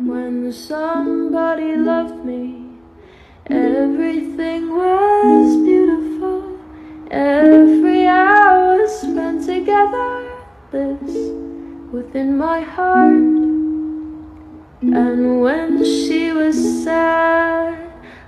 When somebody loved me, everything was beautiful. Every hour spent together lives within my heart. And when she was sad,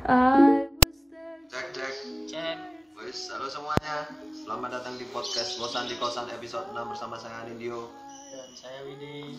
I was there. Cek cek. Cek. Wis, halo semuanya. Selamat datang di podcast Bosan di Kosan episode 6 bersama saya Anindyo. Dan saya Widi.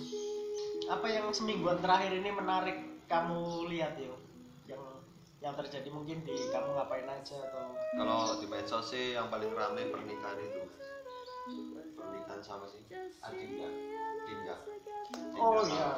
Apa yang semingguan terakhir ini menarik kamu lihat yo? Yang yang terjadi mungkin di kamu ngapain aja atau Kalau di medsos sih yang paling ramai pernikahan itu. Pernikahan sama sih Adinda. Dinda. Dinda. Oh iya,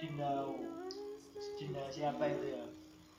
Dinda. Dinda siapa itu ya?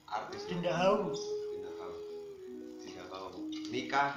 Artis. Dinda Hau. Dinda Hau. Dinda Hau. Nikah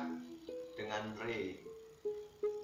dengan Ray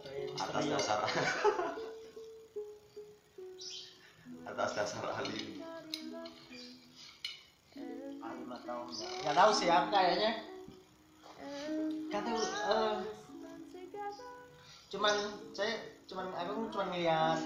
Rey atas dasar atas dasar alim. Nggak tahu sih aku kayaknya. Tahu eh, cuman saya cuman aku cuman ngeliat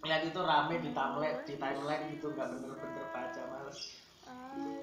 ngeliat itu rame di timeline di timeline gitu nggak bener-bener baca males.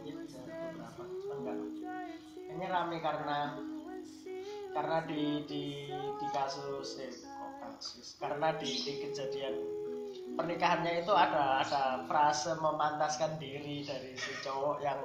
Ya beberapa cuman nggak kayaknya rame karena karena di di di kasus eh, kok kasus? Karena di, di kejadian pernikahannya itu ada ada frase memantaskan diri dari si cowok yang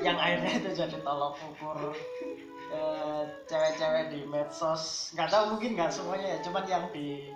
yang akhirnya itu jadi tolok ukur eh, cewek-cewek di medsos nggak tahu mungkin nggak semuanya ya cuman yang di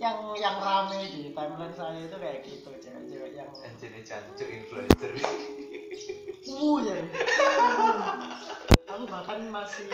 yang yang rame di timeline saya itu kayak gitu cewek-cewek yang Anjir jancuk influencer. uh ya aku bahkan masih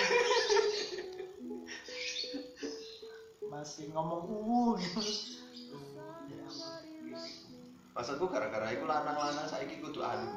masih ngomong uh gitu. Maksudku gara-gara iku lanang-lanang saiki kudu alim.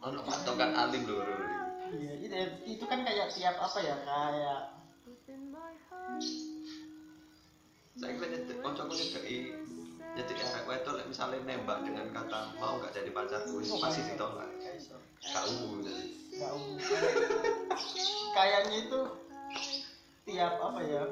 Ono patokan alim lho. lho. Iya, itu, itu kan kayak tiap apa ya kayak Saiki kan nyedek kancaku nyedeki arek wedok lek misale nembak dengan kata mau gak jadi pacarku wis pasti ditolak. Nggak umum. Kayaknya itu tiap apa ya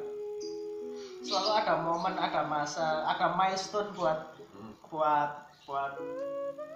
selalu ada momen, ada masa, ada milestone buat. Buat buat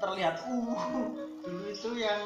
terlihat uh dulu itu yang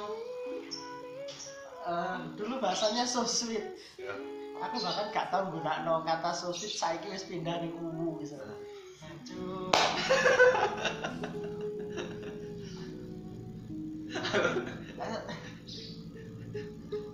eh, dulu bahasanya so sweet. Ya. aku bahkan gak tahu guna no kata so sweet saya wis pindah nih uwu bisa Hancur.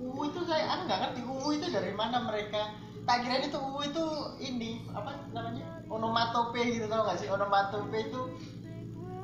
uwu itu kayak aku nggak ngerti uwu itu dari mana mereka. Tak kira itu uwu itu ini apa namanya onomatope gitu tau gak sih? Onomatope itu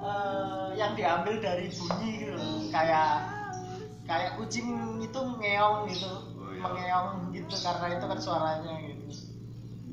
eh, yang diambil dari bunyi gitu loh. Kayak kayak kucing itu ngeong gitu. Oh, iya. mengeong gitu karena itu kan suaranya gitu.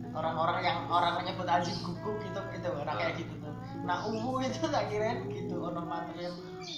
Orang-orang yang orang menyebut anjing guguk gitu itu orang kayak gitu tuh. Nah uwu itu tak kira gitu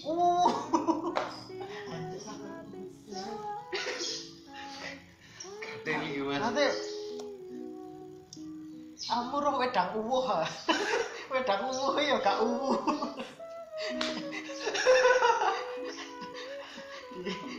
uh. Anjir, Kadang iki Mas. nanti kamu roh wedang uwuh ha wedang uwuh ya gak uwuh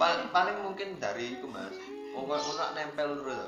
Pa- paling mungkin dari iku Mas. Wong kok ngono nempel terus.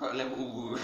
Kok lem uwu.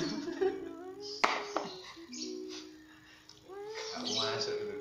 Gak masuk itu.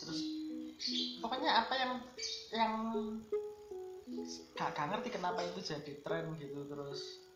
terus pokoknya apa yang yang gak, gak ngerti kenapa itu jadi tren gitu terus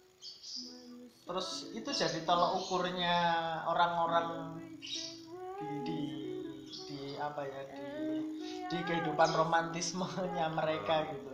terus itu jadi tolak ukurnya orang-orang di, di di apa ya di di kehidupan romantismenya mereka gitu.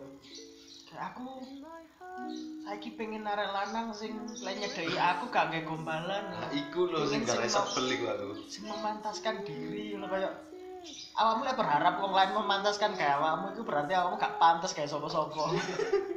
Kayak aku saiki pengen arek lanang sing lain nyedeki aku gak nggae gombalan. Nah, iku lho sing gak sebel iku aku. sing memantaskan diri lo kayak awakmu lek berharap wong lain memantaskan kayak awakmu itu berarti awakmu gak pantas kayak sopo-sopo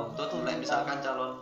iya menuntut lek misalkan calon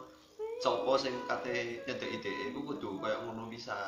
copo sing kate nyedek ide iku kudu kayak ngono bisa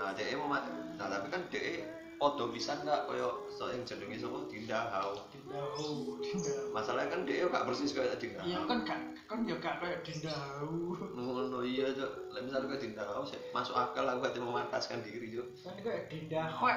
nah dhek mau nah tapi kan dhek podo bisa nggak koyo so yang jenenge sapa? Dinda Hau. Dindau, Dindau. masalahnya kan dhek gak persis kayak Dinda iya Hau kan gak kan ya gak kayak Dindau ngono iya cok lek misalnya kayak Dinda Hau sih masuk akal aku kate memantaskan diri cok kan kayak Dindau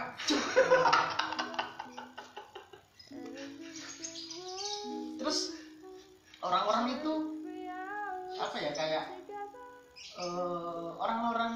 terus orang-orang itu apa ya kayak eh, orang-orang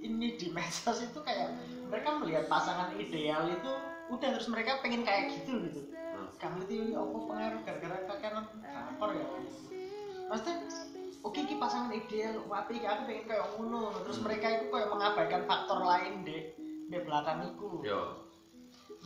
ini di medsos itu kayak mereka melihat pasangan ideal itu udah terus mereka pengen kayak gitu gitu. Hmm. kamu itu apa pengaruh gara-gara kakek kantor ya maksudnya oke ki pasangan ideal wapi ki aku pengen kayak ngono. Terus mereka itu kayak mengabaikan faktor lain deh di belakang itu yo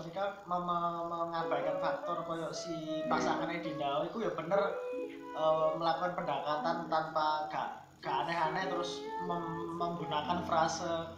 mereka mengabaikan faktor koyo si pasangannya Dinda itu ya bener eh, melakukan pendekatan tanpa gak, gak aneh-aneh terus mem- menggunakan frase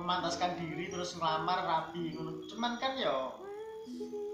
memantaskan diri terus ngelamar rapi cuman kan yo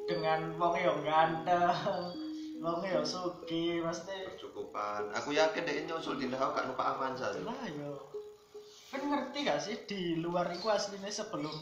dengan wong yo ganteng wong yo suki maksudnya bercukupan aku yakin deh nyusul di Dahau gak lupa Avanza sih. lah yo kan ngerti gak sih di luar itu aslinya sebelum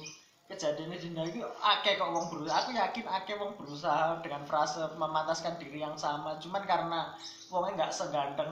kejadian di Dinda itu akeh kok wong berusaha. Aku yakin akeh wong berusaha dengan frase memantaskan diri yang sama. Cuman karena wongnya nggak seganteng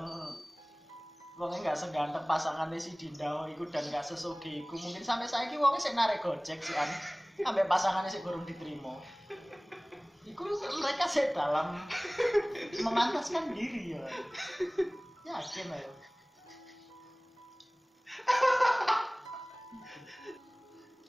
wongnya nggak seganteng pasangannya si Dinda itu dan nggak sesugi iku mungkin sampai saya ini wongnya sih narik gojek sih an sampai pasangannya sih kurang diterima. Iku mereka sih dalam memantaskan diri ya. Yakin ayo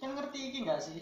yang ngerti iki nggak sih?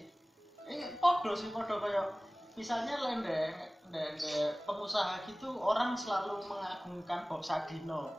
Eh podo sih podo kayak misalnya lende lende pengusaha gitu orang selalu mengagungkan Bob Sadino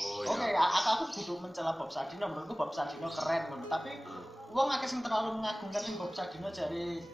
oh oke iya. ya aku butuh mencela Bob Sadino menurutku Bob Sadino keren tapi wong akeh sing terlalu mengagungkan sing Bob Sadino jadi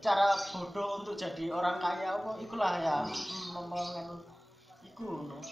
cara bodoh untuk jadi orang kaya apa ikulah ya memengen iku no.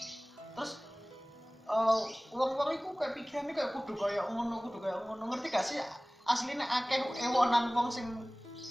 terus eh, wong-wong iku kayak pikirannya kayak kudu kayak ngono kudu kayak ngono. Ngerti gak sih aslinya akeh ewonan wong sing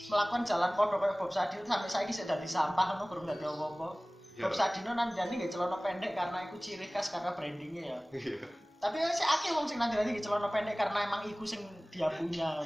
melakukan jalan podo kayak Bob Sadino sampai saiki sik dadi sampah ngono kurang dadi apa-apa. Ya. Bob Sadino nanti nggak celana pendek karena itu ciri khas karena brandingnya ya. Iya. Tapi ya sih akeh wong sing nanti nggak celana pendek karena emang iku sing dia punya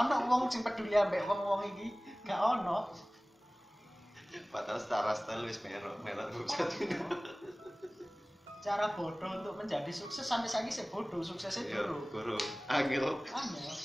ono wong sing peduli ambek wong-wong iki gak ono. Padahal secara style wis merok merok jadi cara bodoh untuk menjadi sukses sampai saiki sih bodoh suksesnya iya dulu guru. Angel. Aneh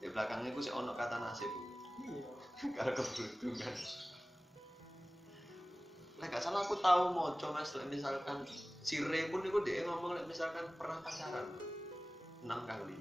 di belakangnya gue sih ono kata nasib iya. Karena keberuntungan. Lek gak salah aku tahu moco mas. Lek misalkan si Ray pun itu dia ngomong misalkan pernah pacaran enam kali.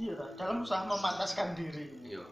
Iya dalam usaha memantaskan diri. Iya.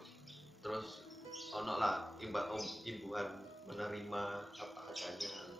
Terus ono lah imbuhan menerima apa adanya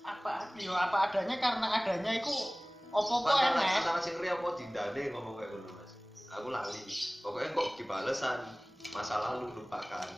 apa yo apa adanya karena adanya itu opo-opo antara enek antara si Ray apa dindane ngomong kayak gitu mas? Aku lali. Pokoknya kok dibalesan masa lalu lupakan.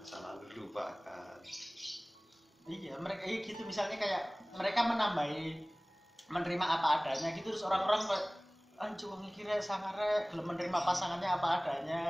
Masa lalu lupakan. Iya mereka iya gitu misalnya kayak mereka menambahi menerima apa adanya gitu terus orang-orang kayak anjir wong iki rek sangare belum menerima pasangannya apa adanya.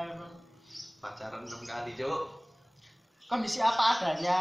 Pacaran enam kali cok kondisi apa adanya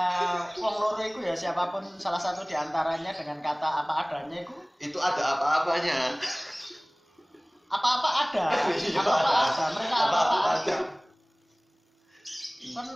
wong loro itu ya siapa pun salah satu di antaranya dengan kata apa adanya itu itu ada apa-apanya. Apa-apa ada. Iya, apa-apa ada. mereka apa-apa ada. ada. kan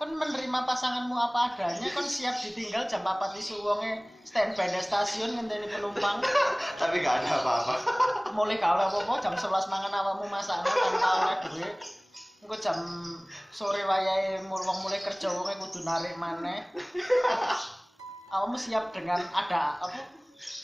kan menerima pasanganmu apa adanya kan siap ditinggal jam 4 isu wonge standby di stasiun ngenteni penumpang. Tapi gak ada apa-apa. Mulai kalau apa-apa jam 11 mangan awakmu masakno tanpa oleh duit engko jam sore wayahe wong mulai kerja wonge kudu narik maneh. Awakmu siap dengan ada apa?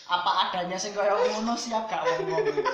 Apa adanya sing kaya ngono siap gak wong-wong?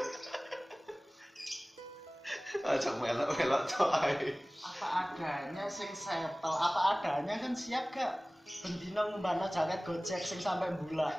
Aja melok-melok tuh ae. Apa adanya sing settle? Apa adanya kan siap gak? Bendino ngumbana jaket gojek sing sampai bulan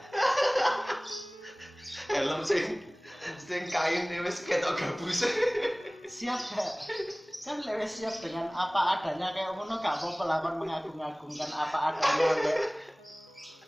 helm sing sing kain wis ketok gabus siap gak kan lewat siap dengan apa adanya. Kayak ngono gak apa-apa lah kon mengagung-agungkan apa adanya. Lek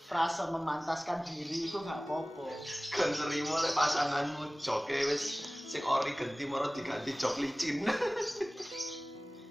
frase memantaskan diri itu gak apa-apa. Kan terima lek pasanganmu joke wis sing ori genti moro diganti jok licin.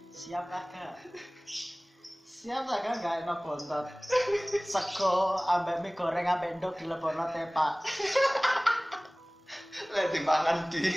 Siap kagak siap kagak gak enak bontot. Sego ambek mie goreng ambek endok dilebono tepak. Lek dipangan di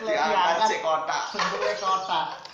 diangkat sik kotak. Bentuknya kotak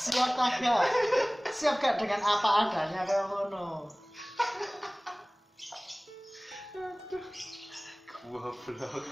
siap kagak siap gak dengan apa adanya kayak ngono? Goblok.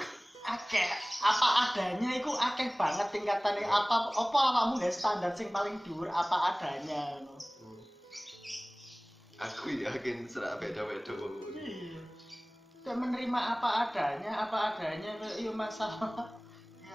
Akeh apa adanya itu akeh banget tingkatannya. Apa apa awakmu gak standar sing paling dhuwur apa adanya? Ngono aku yakin serak beda-beda. Wong. iya menerima apa adanya apa adanya iya masalah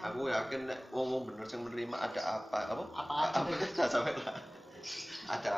Aku yakin nek wong wong bener sing menerima ada apa apa Apa apa adanya. sampai lah. Ada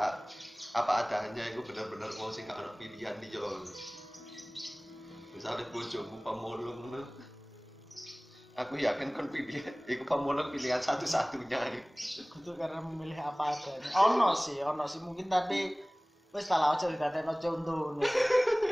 apa adanya itu bener-bener wong sing gak ono pilihan dia. Misalnya bojomu pemulung ngono. Aku yakin kan pilihan, iku pemulung pilihan satu-satunya. itu karena memilih apa adanya ono sih ono sih mungkin tadi wes tak aja dikatain contoh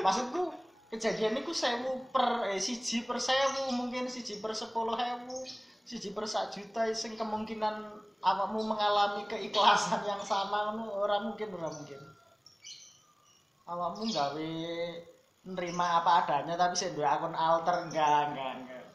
maksudku kejadian itu sewu per eh siji per sewu mungkin siji per sepuluh hewu siji per sak juta sing kemungkinan awakmu mengalami keikhlasan yang sama ngono ora mungkin ora mungkin awakmu gawe nerima apa adanya tapi sing duwe akun alter enggak enggak enggak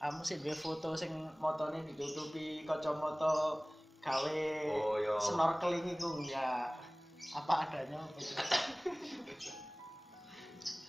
kamu sih duwe foto sing motone ditutupi kacamata gawe Oh, iya. snorkeling iku enggak apa adanya apa itu?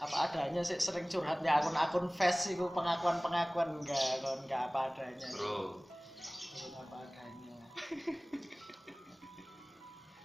apa adanya sih sering curhat di akun-akun face iku pengakuan-pengakuan. Enggak kon enggak apa adanya. Bro, Kon apa adanya.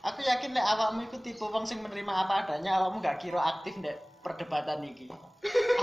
Aku yakin deh awakmu itu tipe wong sing menerima apa adanya awakmu gak kira aktif deh perdebatan iki.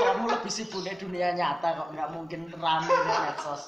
Awakmu lebih sibuk di dunia nyata kok nggak mungkin rame di medsos.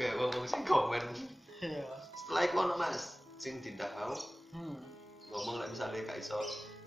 Kayak wong wong sing komen. iya. Setelah iku ono Mas, sing tindak mau hmm. ngomong lek misalnya gak iso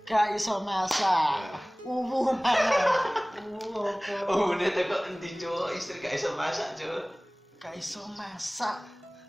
gak iso masak. Uwu mana uwu apa? Oh, ini endi cuk, istri gak iso masak cuk. gak iso masak.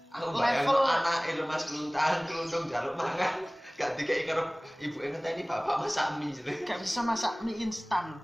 Aku Level- bayangno anake lho Mas keluntahan keluntung jaluk mangan. Gak dikai karo ibu yang ngenteni bapak masak mie jere. gak bisa masak mie instan.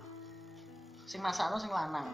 Sing masakno sing lanang.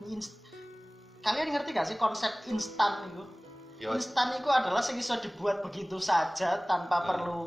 Mie instan kalian ngerti gak sih konsep instan itu? Yo, instan itu adalah sing iso dibuat begitu saja tanpa Hmm. perlu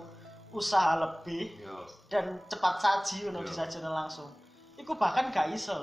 usaha lebih yo. dan cepat saji untuk Iya. disajikan langsung itu bahkan gak iso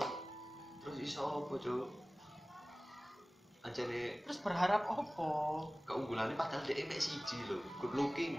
Terus iso apa cuk? Anjane terus berharap opo keunggulannya padahal dia mek siji lho, good looking.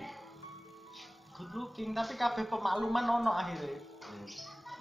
good looking tapi kabeh pemakluman ono akhirnya Hmm.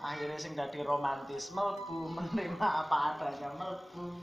akhirnya sing dadi romantis melbu menerima apa adanya melbu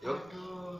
Yo, aduh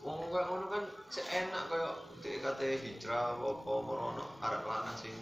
wong kayak ngono kan seenak kayak dek kate hijrah apa merono arek lanang sing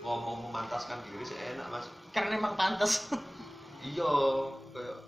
ngomong memantaskan diri seenak Mas. karena emang pantas. Iya kayak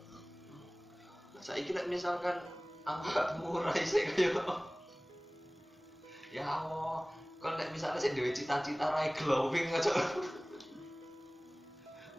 saiki nek misalkan gak murah sih kayak ya Allah kan nek misalnya sih duwe cita-cita rai glowing aja.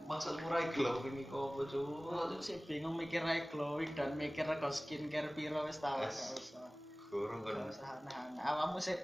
Maksud murai glowing iku apa Aku cuk sih bingung mikir ae glowing dan mikir ke skincare piro wis gak Yes. usah kurang gak kan usah aneh-aneh awakmu sih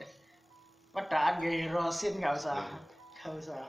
pedaan gak hirosin gak usah Iya. gak usah.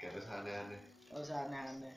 Gak usah aneh-aneh. Gak usah aneh-aneh.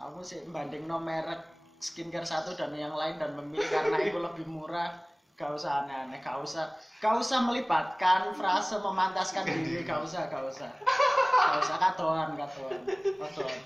Aku sih banding no merek skincare satu dan yang lain dan memilih karena itu lebih murah. Gak usah aneh-aneh gak usah gak usah melibatkan frase memantaskan diri. Gak usah gak usah. Gak usah katoan katoan katoan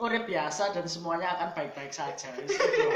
urip biasa dan semuanya akan baik-baik saja. Itu.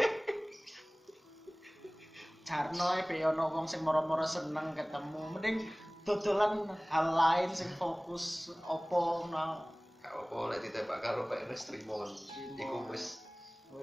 Jarno e be ono wong sing moro-moro seneng ketemu. Mending dodolan hal lain sing fokus opo gak apa lek ditembak karo PNS trimo iku wis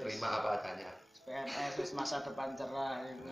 terima apa adanya. PNS wis masa depan cerah iku.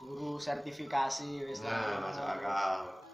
guru sertifikasi wis nah masuk akal.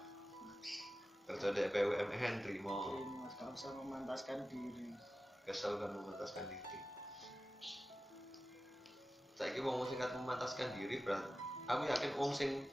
Kerja di BUMN trimo Mas gak usah memantaskan diri. Kesel kan memantaskan diri. Saya wong sing kat memantaskan diri berarti aku yakin wong sing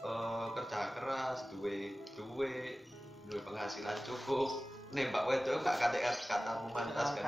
eh, kerja keras duwe duwe duwe penghasilan cukup nembak wedok gak kate kata memantaskan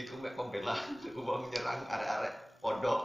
iku mek pembela wong nyerang arek-arek pondok.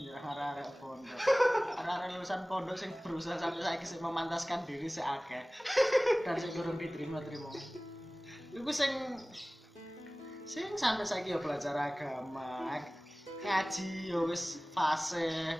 Ya arek-arek pondok. Arek-arek lulusan pondok sing berusaha sampai saiki sing memantaskan diri sing akeh. Dan sing durung diterima-terima. Iku sing sing sampai saiki ya belajar agama ngaji ya wis fase.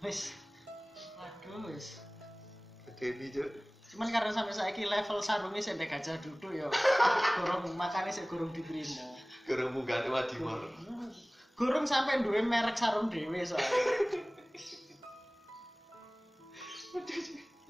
Wis. Aduh wis. Gede Cuk. cuman karena sampai saiki level sarungnya sing ndek gajah duduk ya gurung makanya sih gurung diterima Gerung munggah Wadimor gurung. Sampai duwe merek sarung dhewe soalnya.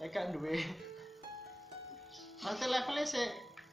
Lek kan duwe. Mate levelnya sih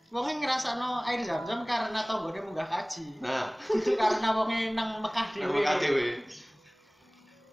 Wongnya ngerasano air zam-zam karena tonggone munggah kaji. Nah. Itu karena wongnya nang Mekah dhewe. Muka dewe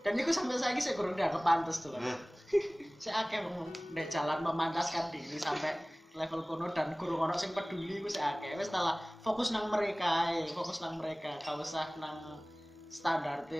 dan itu sampai saya saya kurang dianggap pantas tuh Nah, saya akeh wong nek jalan memantaskan diri sampai level kono dan kurang ono sing peduli ku saya akeh. Wis talah fokus nang mereka ae, fokus nang mereka gak usah nang standar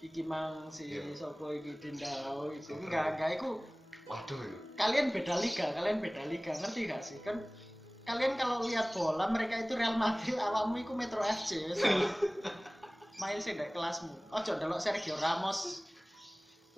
iki mang si Iya. sopo iki itu enggak enggak iku waduh. kalian beda liga kalian beda liga ngerti gak sih? Kan kalian kalau lihat bola mereka itu Real Madrid awakmu itu Metro FC wis. main sih ndek kelasmu. Ojo delok Sergio Ramos.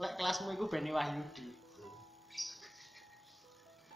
Lek kelasmu itu Benny Wahyudi.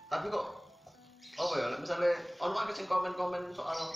Tapi kok apa ya misalnya ono akeh sing komen-komen soal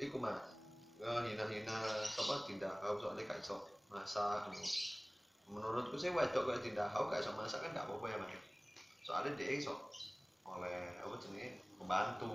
iku mas? Hina-hina apa tindak kau soalnya gak iso masak ngono. menurutku sih wedok kayak tindak kau gak iso masak kan gak apa-apa ya mas. Soalnya dia iso oleh apa jenenge? Membantu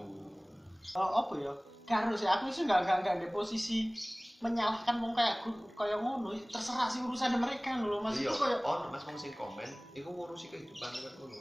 oh, apa ya? Karo sih aku sih nggak nggak nggak di posisi menyalahkan wong kayak aku kayak ngono. Terserah sih urusan mereka loh mas. Iya. Itu kayak ono mas mau sing komen iku ngurusi kehidupan kan ngono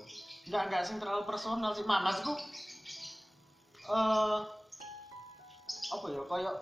nggak nggak sing terlalu personal sih mas. Maksudku eh apa ya kayak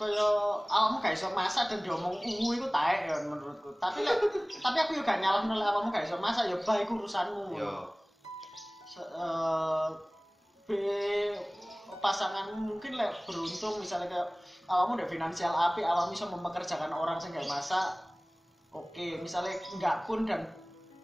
kayak awakmu gak iso masak dan diomong uwu itu taek ya menurutku. Tapi tapi aku juga nyalah nolak awakmu gak iso masak ya baik urusanmu. Yo Eh, B pasangan mungkin lek beruntung. Misalnya kayak awakmu udah finansial api awakmu bisa mempekerjakan orang sing gak masak oke. Misalnya enggak pun dan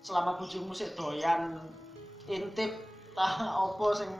selama bojomu sik doyan intip tah opo sing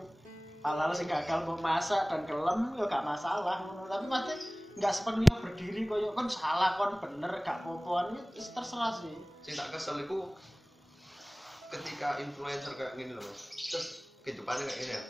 hal-hal sing gagal mau masak dan gelem ya gak masalah tapi pasti nggak sepenuhnya berdiri koyo kan salah kon bener gak popoan terserah sih. Sing tak kesel iku ketika influencer kayak gini loh mas. Terus kehidupannya kayak gini ya.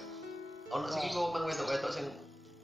Ono sing ngomong wedok-wedok sing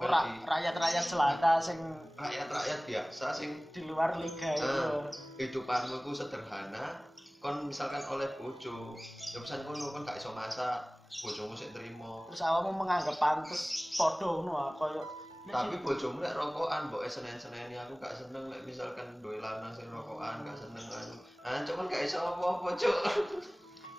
ora rakyat-rakyat selatan sing rakyat-rakyat biasa sing di luar liga itu. Eh, kehidupanmu itu sederhana kon misalkan oleh bojo. Ya pesan kono kan gak iso masak bojomu sik terima terus awakmu menganggap pantes podo ngono ah, koyo tapi bojomu lek rokokan mbok senen-seneni aku gak seneng lek misalkan duwe lanang sing rokokan gak seneng anu ah cuman gak iso apa-apa cuk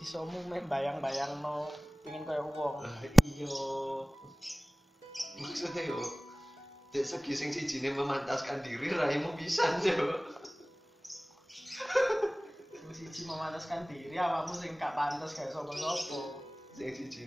isomu mek bayang-bayang no pengen koyo wong. Lah, iya. maksudnya yo dari segi sing siji memantaskan diri raimu bisa cuk sing siji memantaskan diri awakmu sing gak pantes kayak sapa-sapa sing siji.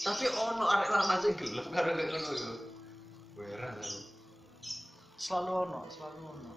Tapi ono arek lama sing gelem karo kayak ngono yo. Heran aku selalu ono selalu ono.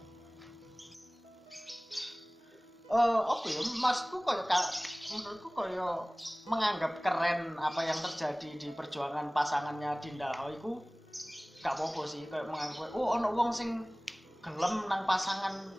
Eh apa ya? Masku koyo ka- menurutku koyo menganggap keren apa yang terjadi di perjuangan pasangannya Dinda Ho iku gak apa-apa sih. Kayak menganggap oh ono wong sing gelem nang pasangan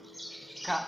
gak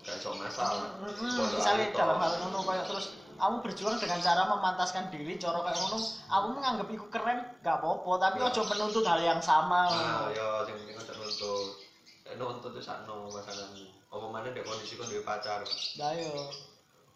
gak iso masalah Hmm, misalnya dalam hal ngono kayak terus kamu berjuang dengan cara memantaskan diri cara kayak ngono aku menganggap itu keren gak apa-apa tapi Ya. ojo menuntut hal yang sama. Ah ya sing penting aja nuntut. Itu sakno pasanganmu. Apa mana dek kondisi kon duwe pacar? Nah yo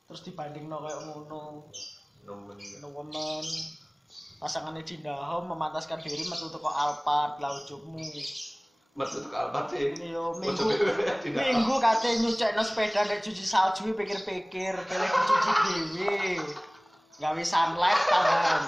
terus dibanding no kayak ngono. Nemen. No woman pasangannya Dinda Home memantaskan diri metu teko Alphard lah ujungmu. Metu ke Alphard sih Ojo minggu minggu kate nyucekno sepeda nek cuci salju pikir-pikir pilih dicuci dhewe. Gawe sunlight tahan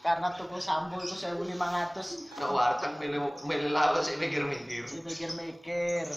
karena tuku sampo itu 1500 Nek warteg milih milih lawas sik mikir-mikir. si mikir-mikir.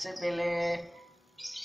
Saya pilih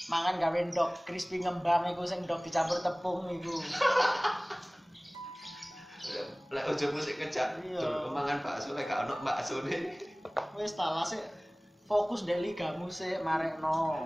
mangan gawe ndok crispy ngembang iku sing ndok dicampur tepung iku Lek ojo musik kejak. Iya. Mangan bakso lek gak ono baksone. wis ta lah sik fokus ndek ligamu sik marekno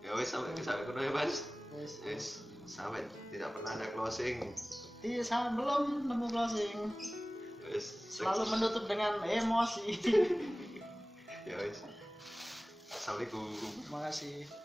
Ya wis sampai sampai kono ya, Mas. wis Wis sampai tidak pernah ada closing. iya sama belum nemu closing selalu menutup dengan emosi ya wis. Assalamualaikum. terima kasih